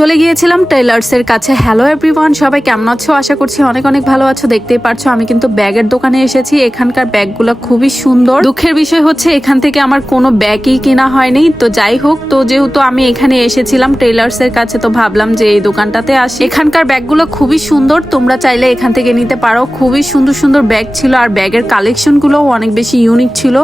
চলে গিয়েছিলাম টেলার্সের কাছে। হ্যালো এভরিওয়ান সবাই কেমন আছো? আশা করছি অনেক অনেক ভালো আছো। দেখতেই পারছ, আমি কিন্তু ব্যাগের দোকানে এসেছি। এখানকার ব্যাগগুলো খুবই সুন্দর। দুঃখের বিষয় হচ্ছে, এখান থেকে আমার কোনো ব্যাগই কেনা হয়নি। তো যাই হোক, তো যেহেতু আমি এখানে এসেছিলাম টেলার্সের কাছে, তো ভাবলাম যে এই দোকানটাতে আসি। এখানকার ব্যাগগুলো খুবই সুন্দর, তোমরা চাইলে এখান থেকে নিতে পারো। খুবই সুন্দর সুন্দর ব্যাগ ছিল, আর ব্যাগের কালেকশনগুলোও অনেক বেশি ইউনিক ছিল।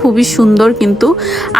খুবই সুন্দর কিন্তু।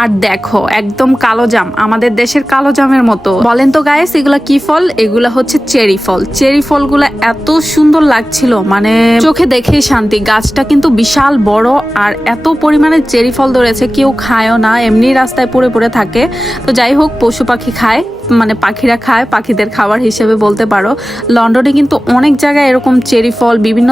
আর দেখো, একদম কালো জাম, আমাদের দেশের কালো জামের মতো। বলেন তো গায়েস এগুলা কি ফল? এগুলা হচ্ছে চেরি ফল। চেরি ফলগুলো এত সুন্দর লাগছিল মানে চোখে দেখেই শান্তি। গাছটা কিন্তু বিশাল বড় আর এত পরিমাণে চেরি ফল ধরেছে, কেউ খায়ও না এমনি রাস্তায় পড়ে পড়ে থাকে। তো যাই হোক, পশু পাখি খায়। মানে পাখিরা খায়, পাখিদের খাবার হিসেবে বলতে পারো। লন্ডনে কিন্তু অনেক জায়গায় এরকম চেরি ফল, বিভিন্ন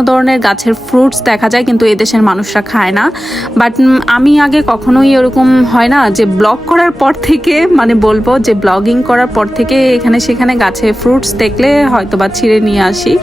ধরনের গাছের ফ্রুটস দেখা যায়, কিন্তু এদেশের মানুষরা খায় না। বাট আমি আগে কখনোই এরকম হয় না যে ব্লগ করার পর থেকে মানে বলব যে ব্লগিং করার পর থেকে এখানে সেখানে গাছে ফ্রুটস দেখলে হয়তো বা ছিঁড়ে নিয়ে আসি।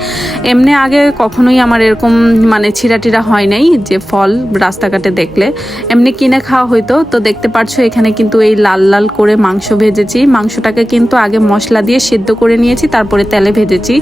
এমনি আগে কখনোই আমার এরকম মানে ছিঁড়াটিরা হয় নাই যে ফল রাস্তাঘাটে দেখলে। এমনি কিনে খাওয়া হইতো, তো দেখতে পারছ এখানে কিন্তু এই লাল লাল করে মাংস ভেজেছি। মাংসটাকে কিন্তু আগে মশলা দিয়ে সেদ্ধ করে নিয়েছি, তারপরে তেলে ভেজেছি।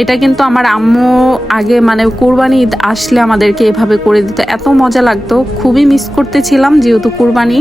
এটা কিন্তু আমার আম্মু আগে মানে কোরবানি ঈদ আসলে আমাদেরকে এভাবে করে দিত। এত মজা লাগতো, খুবই মিস করতেছিলাম যেহেতু কোরবানি।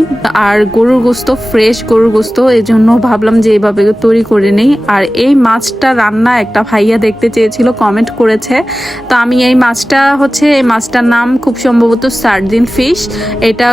আর গরুর গোস্ত ফ্রেশ গরুর গোস্ত এই জন্য ভাবলাম যে এইভাবে তৈরি করে নেই। আর এই মাছটা রান্না একটা ভাইয়া দেখতে চেয়েছিল কমেন্ট করেছে। তো আমি এই মাছটা হচ্ছে, এই মাছটার নাম খুব সম্ভবত সার্দিন ফিশ এটা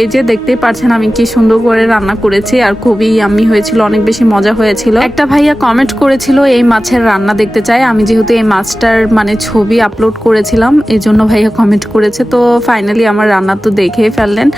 এই যে দেখতেই পাচ্ছেন আমি কি সুন্দর করে রান্না করেছি, আর খুবই আমি হয়েছিল, অনেক বেশি মজা হয়েছিল। একটা ভাইয়া কমেন্ট করেছিল, এই মাছের রান্না দেখতে চাই। আমি যেহেতু এই মাছটার মানে ছবি আপলোড করেছিলাম, এই জন্য ভাইয়া কমেন্ট করেছে। তো ফাইনালি আমার রান্না তো দেখেই ফেললেন।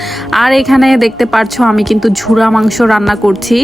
আর এখানে দেখতে পারছ, আমি কিন্তু ঝুরা মাংস রান্না করছি।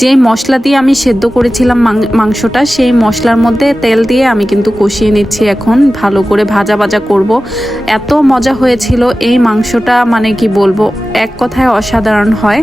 যে মশলা দিয়ে আমি সেদ্ধ করেছিলাম মাংসটা, সেই মশলার মধ্যে তেল দিয়ে আমি কিন্তু কষিয়ে নিচ্ছি এখন। ভালো করে ভাজা ভাজা করব। এত মজা হয়েছিল, এই মাংসটা মানে কি বলব, এক কথায় অসাধারণ হয়।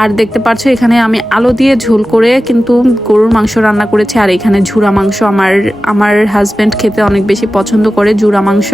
আর দেখতে পাচ্ছ এখানে আমি আলো দিয়ে ঝোল করে কিন্তু গরুর মাংস রান্না করেছি, আর এখানে ঝুরা মাংস আমার আমার হাজব্যান্ড খেতে অনেক বেশি পছন্দ করে ঝুরা মাংস।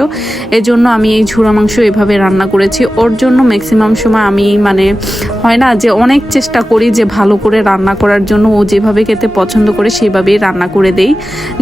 এজন্য আমি এই ঝুরা মাংস এভাবে রান্না করেছি। ওর জন্য ম্যাক্সিমাম সময় আমি মানে হয় না যে অনেক চেষ্টা করি যে ভালো করে রান্না করার জন্য ও যেভাবে খেতে পছন্দ করে সেভাবেই রান্না করে দেই,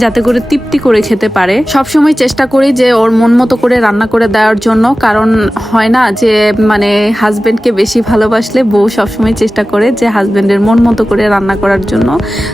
যাতে করে তৃপ্তি করে খেতে পারে। সবসময় চেষ্টা করি যে ওর মন মতো করে রান্না করে দেওয়ার জন্য, কারণ হয় না যে মানে হাজব্যান্ডকে বেশি ভালোবাসলে বউ সবসময় চেষ্টা করে যে হাজব্যান্ডের মন মতো করে রান্না করার জন্য।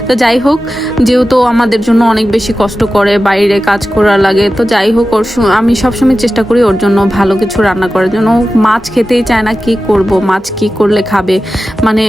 তো যাই হোক, যেহেতু আমাদের জন্য অনেক বেশি কষ্ট করে বাইরে কাজ করা লাগে, তো যাই হোক, ওর আমি সবসময় চেষ্টা করি ওর জন্য ভালো কিছু রান্না করার জন্য। মাছ খেতেই চায় না কি করব, মাছ কি করলে খাবে। মানে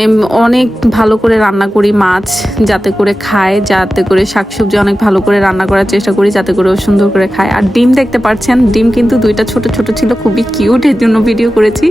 অনেক ভালো করে রান্না করি মাছ, যাতে করে খায়, যাতে করে শাকসবজি অনেক ভালো করে রান্না করার চেষ্টা করি, যাতে করে ও সুন্দর করে খায়। আর ডিম দেখতে পাচ্ছেন, ডিম কিন্তু দুইটা ছোট ছোট ছিল, খুবই কিউট এর জন্য ভিডিও করেছি।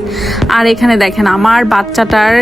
আর এখানে দেখেন, আমার বাচ্চাটার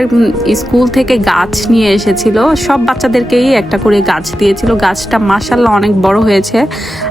স্কুল থেকে গাছ নিয়ে এসেছিল। সব বাচ্চাদেরকেই একটা করে গাছ দিয়েছিল। গাছটা মাসাল্লাহ অনেক বড় হয়েছে।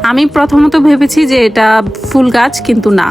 আমি প্রথমত ভেবেছি যে এটা ফুল গাছ, কিন্তু না।